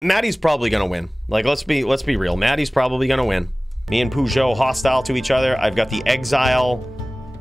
Maty's probably gonna win. Like, let's be let's be real. Maty's probably gonna win. Me and Peugeot hostile to each other. I've got the exile.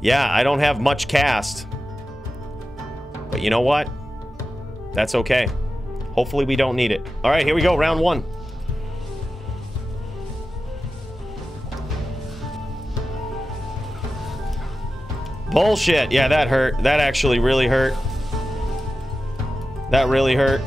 Yeah, I don't have much cast. But you know what? That's okay. Hopefully we don't need it. All right, here we go. Round one. Bullshit. Yeah, that hurt. That actually really hurt. That really hurt.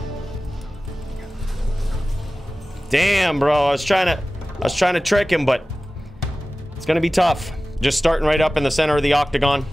Damn, bro. I was trying to I was trying to trick him, but it's to be tough. Just starting right up in the center of the octagon.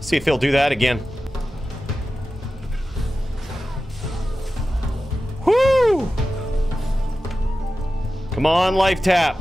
See if he'll do that again. Whoo! Come on, life tap.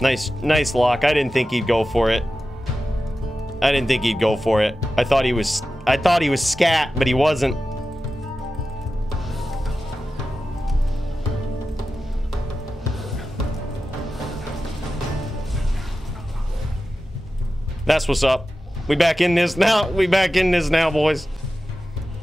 Nice, nice lock. I didn't think he'd go for it. I didn't think he'd go for it. I thought he was, I thought he was scat, but he wasn't. That's what's up. We back in this now. We back in this now, boys.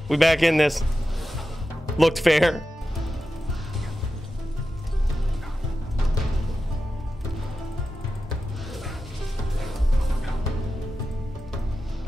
We back in this. Looked fair.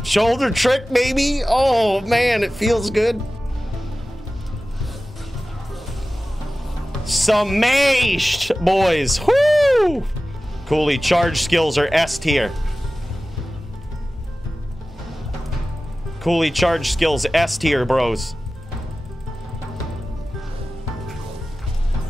Shoulder trick, maybe? Oh, man, it feels good. Smashed, boys. Whoo! Cooley, charge skills are S tier. Cooley, charge skills S tier, bros.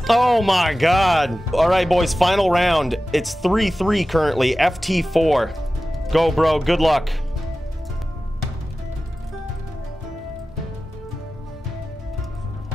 Oh my god. All right, boys, final round. It's 3-3 currently. FT4. Go, bro. Good luck.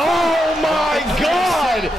Oh my god!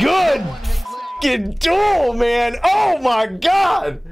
Good fucking duel, man! Oh my god!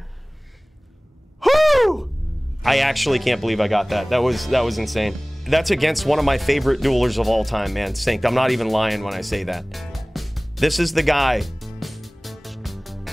Whoo! I actually can't believe I got that. That was that was insane. That's against one of my favorite duelers of all time, man. Synched. I'm not even lying when I say that. This is the guy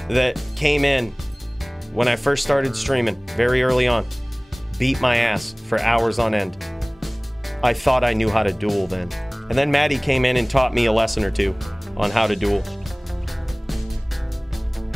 that came in when I first started streaming, very early on. Beat my ass for hours on end. I thought I knew how to duel then. And then Maty came in and taught me a lesson or two on how to duel.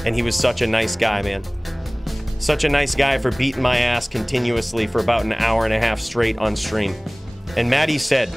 And he was such a nice guy, man. Such a nice guy for beating my ass continuously for about an hour and a half straight on stream. And Maty said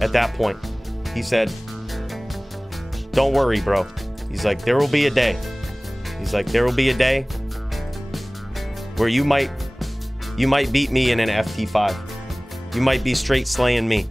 at that point, he said, Don't worry, bro. He's like, There will be a day. He's like, There will be a day where you might you might beat me in an FT5. You might be straight slaying me.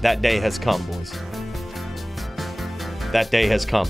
That day has come, boys. That day has come.